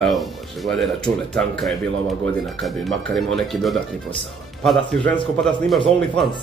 Evo, može, gledaj račune, tanka je bila ova godina kad bi makar imao neki dodatni posao. Pa da si žensko, pa da snimaš za OnlyFans.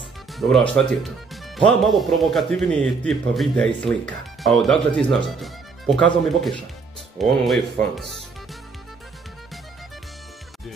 Dobro, a šta ti je to? Pa malo provokativniji tip videa i slika. A odakle ti znaš za to? Pokazao mi Bokiša. OnlyFans.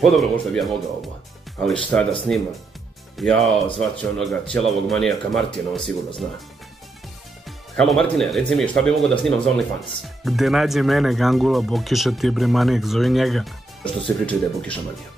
Po dobro, možda bi ja mogao ovo. Ali šta da snimam? Ja, zvaću onoga ćelavog manijaka Martina, on sigurno zna. Halo Martine, reci mi šta bi mogao da snimam za OnlyFans? Gde nađe mene Gangula Bokiša ti bre manijak, zove njega. Što se priča da je Bokiša manijak?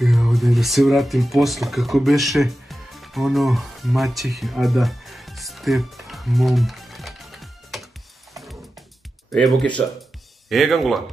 Evo da, da se vratim poslu kako beše ono maćih, a da step mom. E, Bokiša, E, Gangula,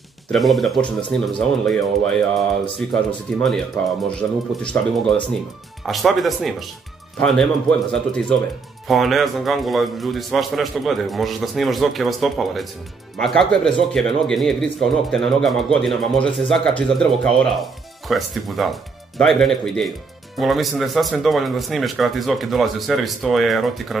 trebalo bi da počnem da snimam za Only, ovaj, a svi kažu si ti manijak, pa možeš da mi uputiš šta bi mogao da snimam. a šta bi da snimaš? Pa nemam pojma, zato ti zovem. Pa ne znam, Gangula, ljudi svašta nešto gledaju. Možeš da snimaš Zokijeva stopala, recimo. Ma kakve bre Zokijeve noge, nije grickao nokte na nogama godinama, može se zakači za drvo kao orao. Koja si ti budala? Daj bre neku ideju. Gangula, mislim da je sasvim dovoljno da snimiš kada ti Zoki dolazi u servis, to je erotika na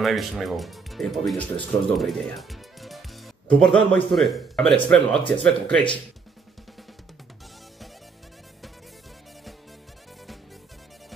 najvišem nivou. E pa vidiš, to je skroz dobra ideja. Dobar dan, majstore. Kamere, spremno, akcija, svetlo, kreći.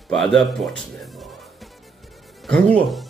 Pa da počnemo. Gangula.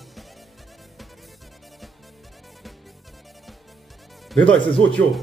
Ne daj se zvući ovo.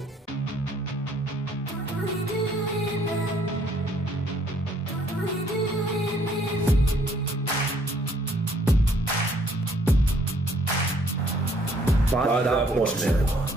Pa da.